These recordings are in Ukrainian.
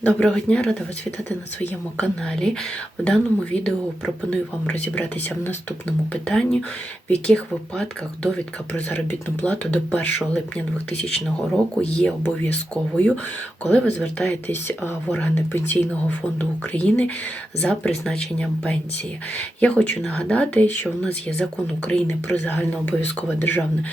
Доброго дня, рада вас вітати на своєму каналі. В даному відео пропоную вам розібратися в наступному питанні, в яких випадках довідка про заробітну плату до 1 липня 2000 року є обов'язковою, коли ви звертаєтесь в органи Пенсійного фонду України за призначенням пенсії. Я хочу нагадати, що в нас є закон України про загальнообов'язкове державне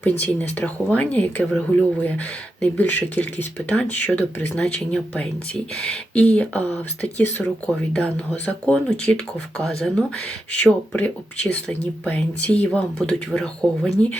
пенсійне страхування, яке врегульовує найбільшу кількість питань щодо призначення пенсій. І а, в статті 40 даного закону чітко вказано, що при обчисленні пенсії вам будуть враховані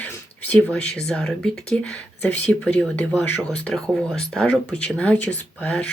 всі ваші заробітки за всі періоди вашого страхового стажу, починаючи з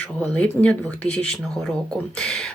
1 липня 2000 року.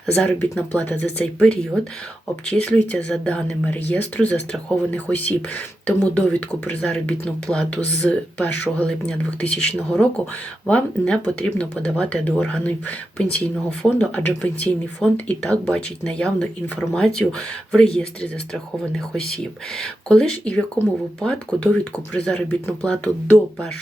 Заробітна плата за цей період обчислюється за даними реєстру застрахованих осіб. Тому довідку про заробітну плату з 1 липня 2000 року вам не потрібно подавати до органів пенсійного фонду, адже пенсійний фонд і так бачить наявну інформацію в реєстрі застрахованих осіб. Коли ж і в якому випадку довідку про заробітну плату до 1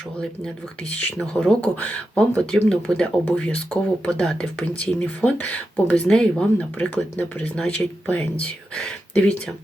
липня 2000 року вам потрібно буде обов'язково подати в пенсійний фонд, бо без неї вам, наприклад, не призначать пенсію. Дивіться.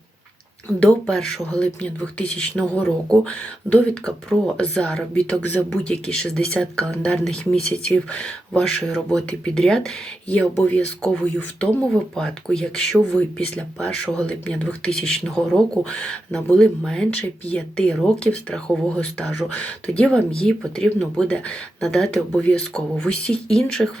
До 1 липня 2000 року довідка про заробіток за будь-які 60 календарних місяців вашої роботи підряд є обов'язковою в тому випадку, якщо ви після 1 липня 2000 року набули менше 5 років страхового стажу. Тоді вам її потрібно буде надати обов'язково. В усіх інших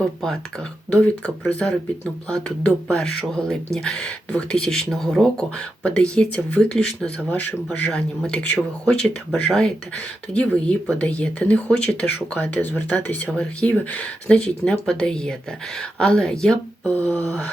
випадках довідка про заробітну плату до 1 липня 2000 року подається виключно за вашим бажанням. От якщо ви хочете, бажаєте, тоді ви її подаєте. Не хочете шукати, звертатися в архіви, значить не подаєте. Але я е,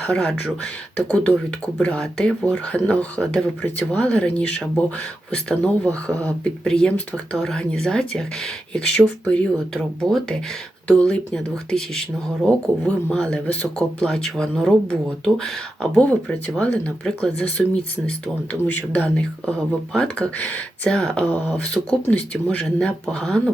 раджу таку довідку брати в органах, де ви працювали раніше, або в установах, е, підприємствах та організаціях, якщо в період роботи до липня 2000 року ви мали високооплачувану роботу, або ви працювали, наприклад, за сумісництвом, тому що в даних е, випадках це е, в сукупності може непогано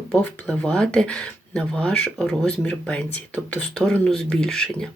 повпливати. На ваш розмір пенсії, тобто в сторону збільшення.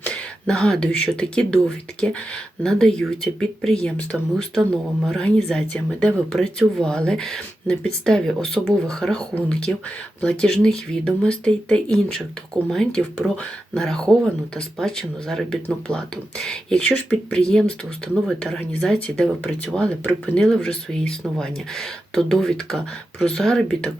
Нагадую, що такі довідки надаються підприємствами, установами, організаціями, де ви працювали на підставі особових рахунків, платіжних відомостей та інших документів про нараховану та сплачену заробітну плату. Якщо ж підприємство, установи та організації, де ви працювали, припинили вже своє існування, то довідка про заробіток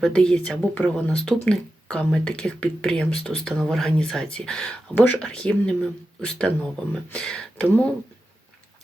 видається або правонаступникам, таких підприємств, установ організацій, або ж архівними установами. Тому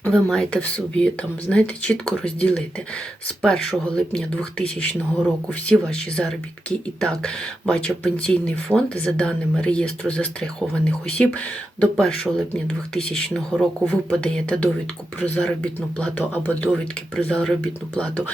ви маєте в собі там, знаєте, чітко розділити з 1 липня 2000 року всі ваші заробітки і так бачив пенсійний фонд за даними реєстру застрахованих осіб. До 1 липня 2000 року ви подаєте довідку про заробітну плату або довідки про заробітну плату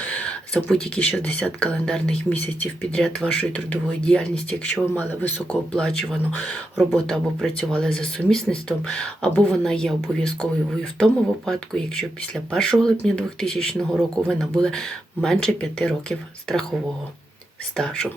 за будь-які 60 календарних місяців підряд вашої трудової діяльності, якщо ви мали високооплачувану роботу або працювали за сумісництвом, або вона є обов'язковою в тому випадку випадку, якщо після 1 липня 2000 року ви набули менше 5 років страхового стажу.